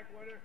backwater.